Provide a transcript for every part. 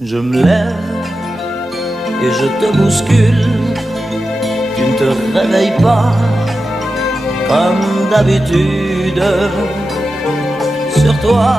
Je me lève et je te bouscule. Tu ne te réveilles pas comme d'habitude. Sur toi,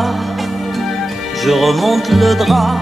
je remonte le drap.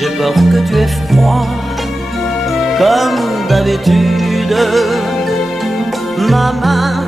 J'ai peur que tu aies froid comme d'habitude. Ma main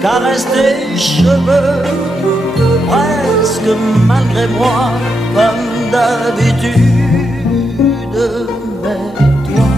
caresse tes cheveux presque malgré moi comme d'habitude. Mais toi,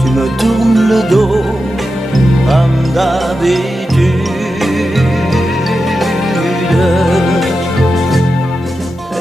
tu me tournes le dos comme d'habitude.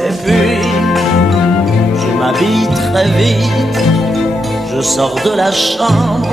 Et puis, je m'habille très vite, je sors de la chambre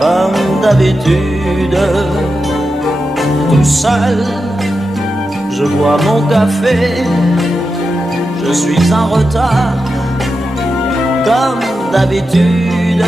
comme d'habitude, tout seul je bois mon café, je suis en retard, comme d'habitude,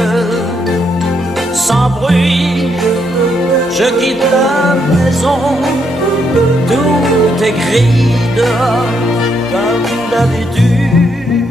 sans bruit, je quitte la maison, tout est gris dehors, comme d'habitude,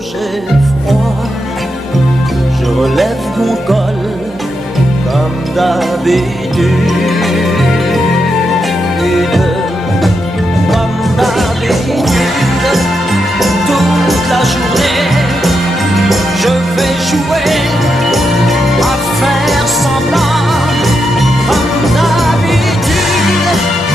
j'ai froid, je relève mon col, comme d'habitude.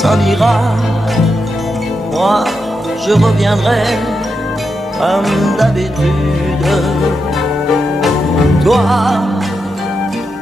S'en ira, moi je reviendrai comme d'habitude. Toi,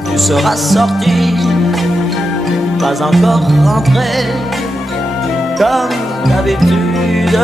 tu seras sorti, pas encore rentré comme d'habitude.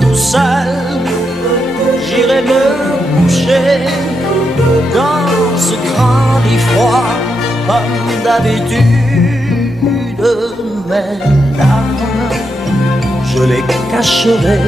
Tout seul, j'irai me coucher dans ce grand lit froid comme d'habitude, de mes je les cacherai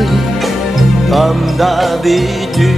comme d'habitude.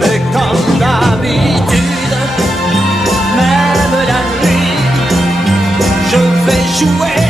Mais comme d'habitude, même la nuit, je vais jouer.